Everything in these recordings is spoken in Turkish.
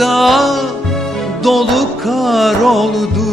Yolumuza Dolu kar oldu.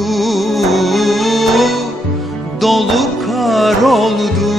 Dolu kar oldu.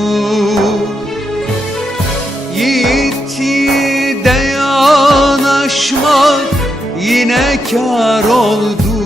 Yiğit yiğide yanaşmak Yine kar oldu.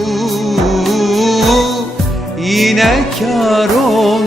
Yine kar oldu.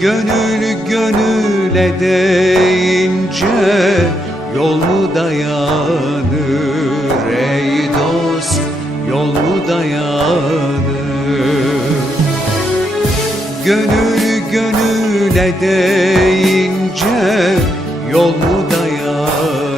Gönül gönüle deyince Yol mu dayanır ey dost? Yol mu dayanır? Gönül gönüle deyince Yol mu dayanır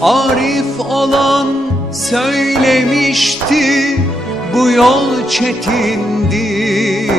Arif olan söylemişti bu yol çetindir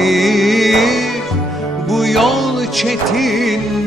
bu yol çetindir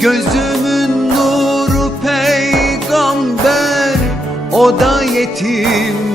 Gözümün nuru peygamber o da yetimdir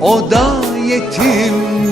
o da yetimdir.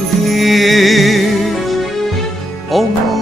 Omuz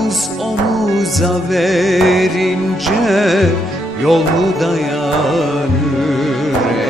omuza verince yol dayanır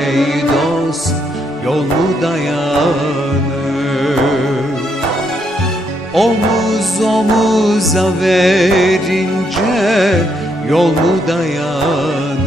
ey dost yol dayanır. Omuz omuza verince yol dayanır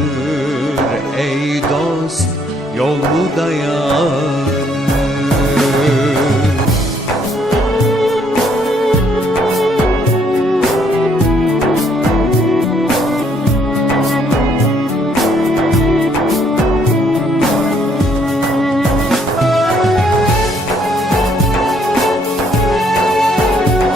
ey dost yol dayanır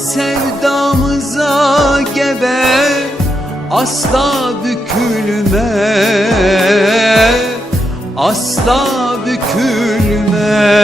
sevdamıza gebe Asla bükülme. Asla bükülme.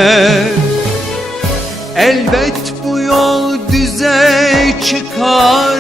Elbet bu yol düze çıkar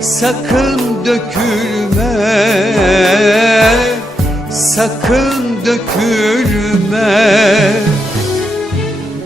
Sakın dökülme. Sakın dökülme.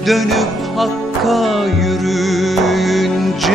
Dönüp Hakk'a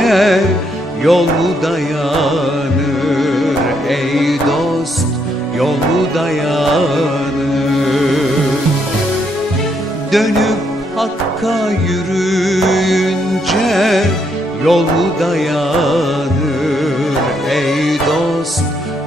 yürüyünce Yol dayanır ey dost Yol dayanır. Dönüp Hakk'a yürüyünce Yol dayanır ey dost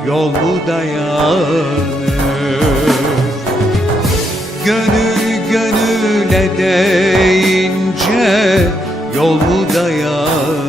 Yol dayanır. Gönül gönüle deyince Yol dayanır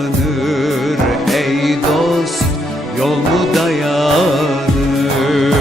dayanır.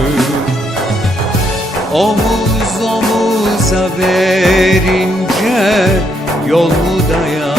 Omuz omuza verince Yol mu dayan